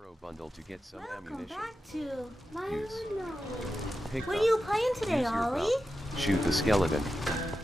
Arrow bundle to get some Welcome ammunition. back to my Use. no. Pick What up. are you playing today, Use your Ollie? bow. Shoot the skeleton.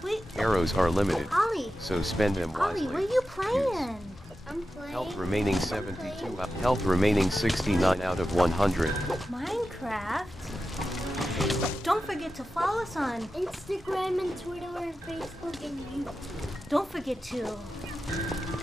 Wait, Arrows are limited, oh, Ollie. so spend them wisely. Ollie, what are you playing? I'm playing. Health remaining 72 out. Health remaining 69 out of 100. Minecraft. Don't forget to follow us on. Instagram and Twitter and Facebook and YouTube. Don't forget to.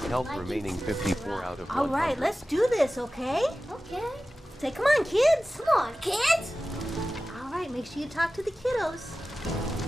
Health Like remaining 54 out of 100. All right, let's do this, okay? Okay. Say, come on, kids. Come on, kids. All right, make sure you talk to the kiddos.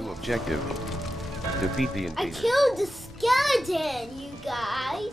New objective. Defeat the I killed the skeleton, you guys.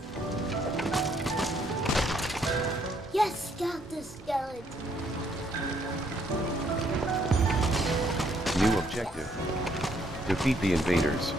Yes, got the skeleton. New objective. Defeat the invaders.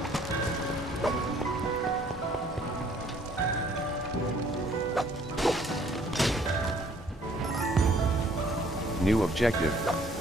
New objective.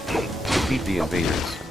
Defeat the invaders.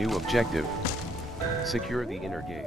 New objective. Secure the inner gate.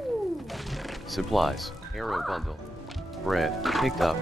Supplies. Arrow bundle. Bread. Picked up.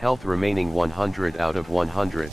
Health remaining 100 out of 100.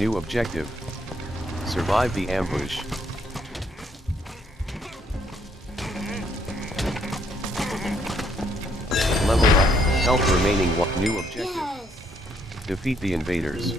New objective. Survive the ambush. Level up. Health remaining one. New objective. Yes. Defeat the invaders.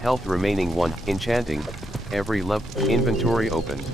Health remaining 1. Enchanting. Every level. Inventory opened.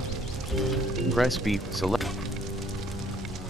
Press B. Select.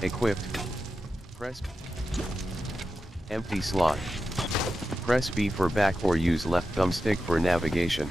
Equipped. Press. Empty slot. Press B for back or use left thumbstick for navigation.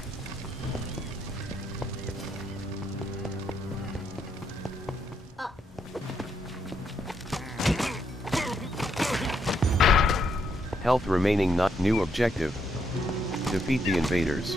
Health remaining not new objective. Defeat the invaders.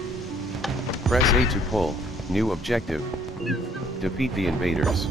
Press A to pull, new objective. Defeat the invaders.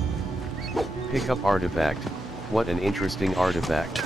Pick up artifact, what an interesting artifact.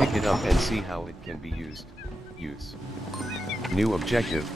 Pick it up and see how it can be used. Use. New objective.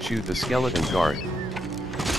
Shoot the skeleton guard.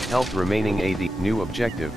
Health remaining 80, new objective.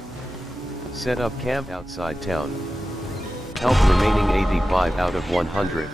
Set up camp outside town. Health remaining 85 out of 100.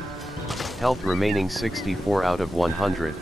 Health remaining 64 out of 100.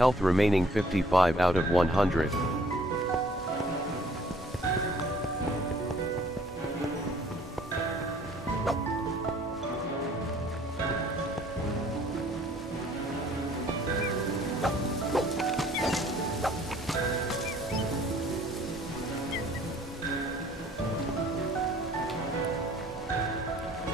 Health remaining 55 out of 100.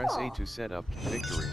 Press A to set up victory.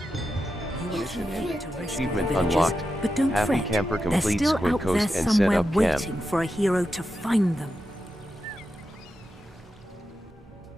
You are Mission too late to rescue the Achievement unlocked. but don't Happy fret. camper They're still out there Coast and somewhere up camp. waiting for a hero to find them.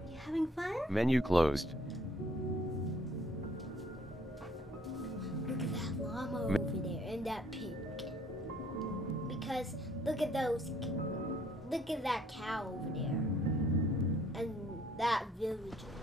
You having fun? Menu closed. Look at that llama over there and that pig. Because look at those. Look at that cow over there. And that villager.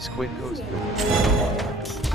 Squid Coast.